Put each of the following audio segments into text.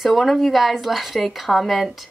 So one of you guys left a comment,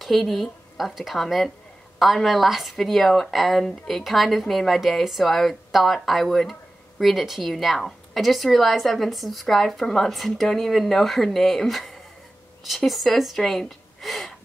Katie left a comment on my last video and it kind of made my day so I thought I would read it to you now. I just realized I've been subscribed for months and don't even know her name. She's so strange.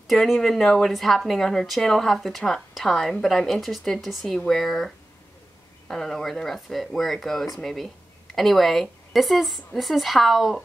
Don't even know what is happening on her channel half the time, but I'm interested to see where, I don't know where the rest of it, where it goes maybe. Anyway, this is, this is how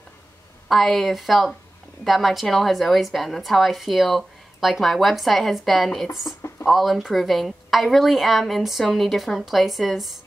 I felt that my channel has always been. That's how I feel like my website has been. It's all improving. I really am in so many different places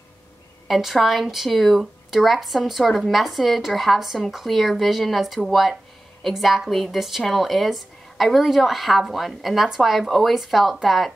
and trying to direct some sort of message or have some clear vision as to what exactly this channel is. I really don't have one and that's why I've always felt that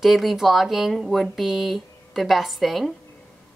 daily vlogging would be the best thing.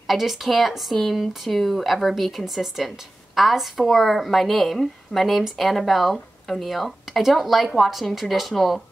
I just can't seem to ever be consistent. As for my name, my name's Annabel O'Neill. I don't like watching traditional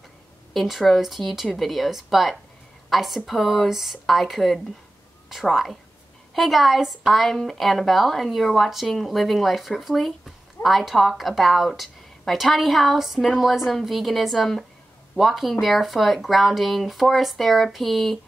intros to YouTube videos, but I suppose I could try. Hey guys, I'm Annabel and you're watching Living Life Fruitfully. I talk about my tiny house, minimalism, veganism, walking barefoot, grounding, forest therapy,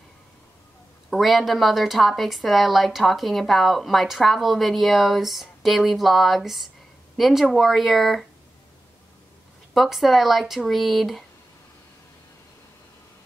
random other topics that I like talking about, my travel videos, daily vlogs, Ninja Warrior, books that I like to read.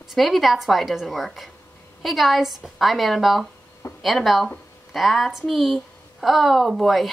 So maybe that's why it doesn't work. Hey guys, I'm Annabel. Annabel. That's me. Oh boy.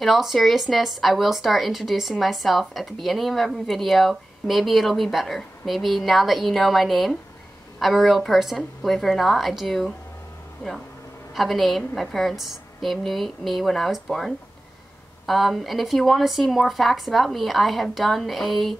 In all seriousness, I will start introducing myself at the beginning of every video. Maybe it'll be better. Maybe now that you know my name, I'm a real person. Believe it or not, I do, you know, have a name. My parents named me when I was born. Um, and if you want to see more facts about me, I have done a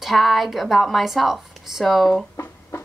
tag about myself. So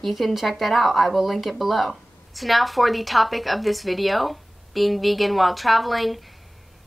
you can check that out. I will link it below. So now for the topic of this video being vegan while traveling.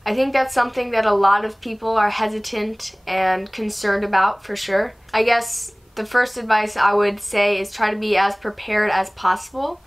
I think that's something that a lot of people are hesitant and concerned about for sure. I guess the first advice I would say is try to be as prepared as possible.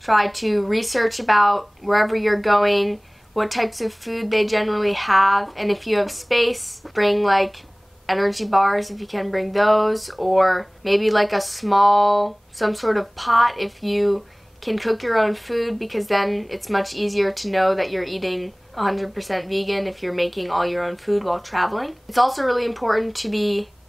Try to research about wherever you're going, what types of food they generally have, and if you have space, bring like energy bars if you can bring those, or maybe like a small, some sort of pot if you can cook your own food because then it's much easier to know that you're eating 100% vegan if you're making all your own food while traveling. It's also really important to be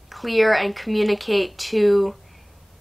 clear and communicate to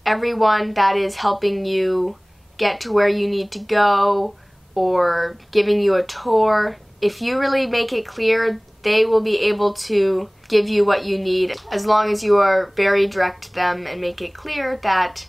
everyone that is helping you get to where you need to go or giving you a tour. If you really make it clear, they will be able to give you what you need as long as you are very direct to them and make it clear that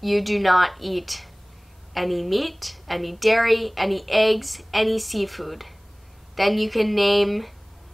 you do not eat any meat, any dairy, any eggs, any seafood. Then you can name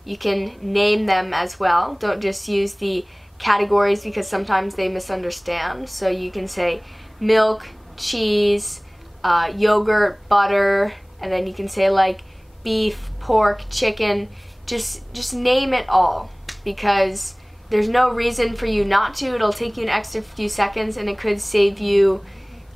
you can name them as well. Don't just use the categories because sometimes they misunderstand. So you can say milk, cheese, uh, yogurt, butter, and then you can say like beef, pork, chicken. Just just name it all because there's no reason for you not to. It'll take you an extra few seconds and it could save you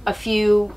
a few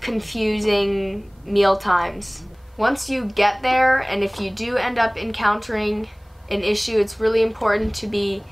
confusing meal times. Once you get there, and if you do end up encountering an issue, it's really important to be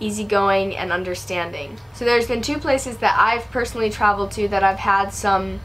easygoing and understanding. So there's been two places that I've personally traveled to that I've had some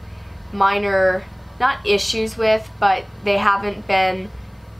minor, not issues with, but they haven't been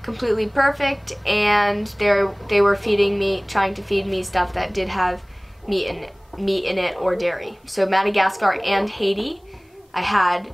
completely perfect and they they were feeding me, trying to feed me stuff that did have meat in it, meat in it or dairy. So Madagascar and Haiti I had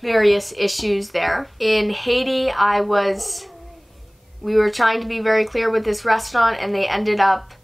various issues there. In Haiti, I was, we were trying to be very clear with this restaurant and they ended up,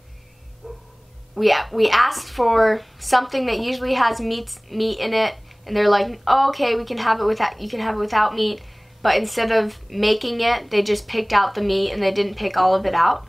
we, we asked for something that usually has meat, meat in it and they're like, oh, okay, we can have it without, you can have it without meat. But instead of making it, they just picked out the meat and they didn't pick all of it out.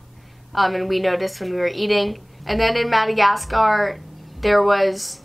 Um, and we noticed when we were eating. And then in Madagascar, there was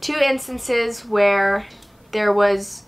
two instances where there was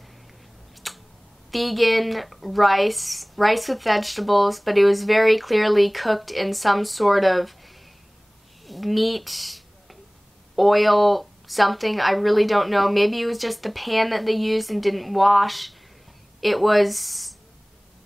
vegan rice, rice with vegetables, but it was very clearly cooked in some sort of meat, oil, something. I really don't know. Maybe it was just the pan that they used and didn't wash. It was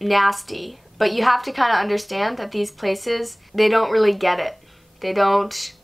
nasty. But you have to kind of understand that these places, they don't really get it They don't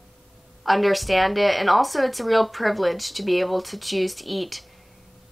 understand it. And also, it's a real privilege to be able to choose to eat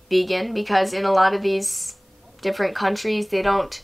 vegan because in a lot of these different countries, they don't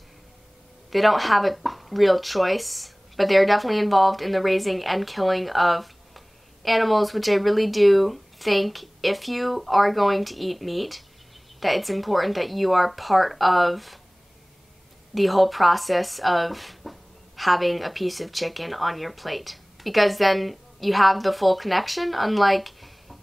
they don't have a real choice, but they're definitely involved in the raising and killing of animals, which I really do think if you are going to eat meat, that it's important that you are part of the whole process of having a piece of chicken on your plate. Because then you have the full connection, unlike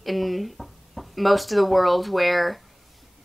in most of the world where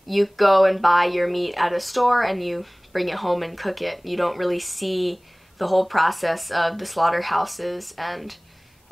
you go and buy your meat at a store and you bring it home and cook it. You don't really see the whole process of the slaughterhouses and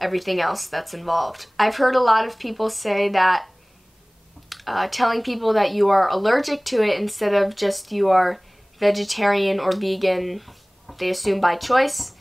everything else that's involved. I've heard a lot of people say that uh, telling people that you are allergic to it instead of just you are vegetarian or vegan, they assume by choice,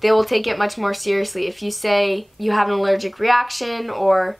they will take it much more seriously. If you say you have an allergic reaction or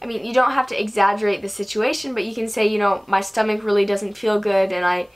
I mean, you don't have to exaggerate the situation, but you can say, you know, my stomach really doesn't feel good and I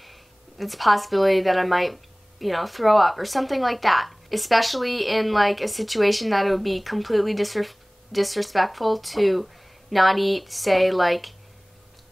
it's a possibility that I might, you know, throw up or something like that. Especially in like a situation that it would be completely disres disrespectful to not eat, say like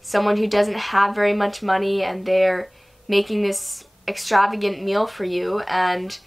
someone who doesn't have very much money and they're making this extravagant meal for you and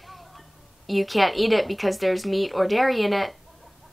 you can't eat it because there's meat or dairy in it,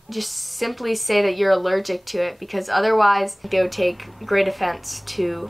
just simply say that you're allergic to it because otherwise they would take great offense to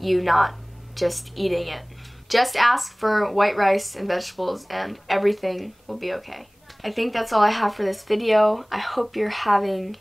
you not just eating it. Just ask for white rice and vegetables and everything will be okay. I think that's all I have for this video. I hope you're having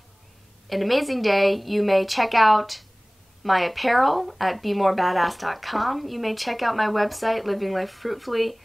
an amazing day. You may check out my apparel at bemorebadass.com. You may check out my website, Living Life Fruitfully.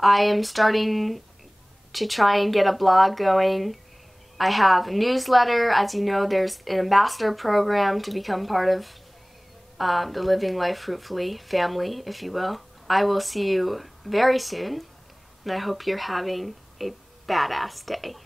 I am starting to try and get a blog going. I have a newsletter. As you know, there's an ambassador program to become part of um, the Living Life Fruitfully family, if you will. I will see you very soon, and I hope you're having a badass day.